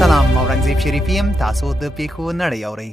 سلام اورنګزیب شریفی يم تاسو د پیښو نړۍ اورئ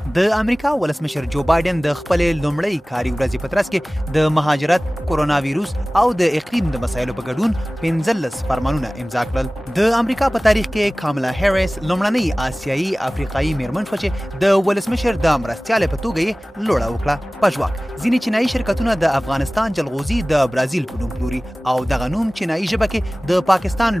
د امریکا ولسمشر جو بایدن د خپل لومړی کاري ورځې په ترڅ کې د مهاجرت، کورونا ویروس او د اقلیم د مسایلو په ګډون 15 فرمانونه امضا کړل. د امریکا په تاریخ کې کاملا هریس لومړنۍ آسیایي افریقایي میرمن شوه چې د ولسمشر د مرستیال په توګه لوړه وکړه پژواک ځینې چینایي شرکتونه د افغانستان جلغوزي د برازیل په نوم پلوري او دغه نوم چینایي ژبه کې د پاکستان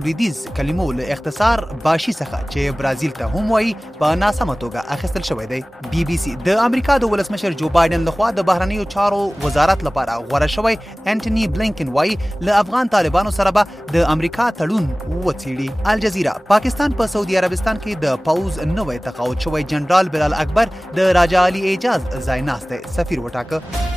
لویدیز کلمو له اختصار باشي څخه چې برازیل ته هم وایي په ناسمه توګه اخیستل شوی دی بي بي سي د امریکا د ولسمشر جو بایدن لخوا د بهرنیو چارو وزارت لپاره غوره شوی انټونی بلینکن وایي له افغان طالبانو سره به د امریکا تړون وڅیړي الجزیره پاکستان په سعودي عربستان کې د پوز نوې تقاعد شوی جنرال بلال اکبر د راجا علي اعجاز ځای ناست سفیر وټاکه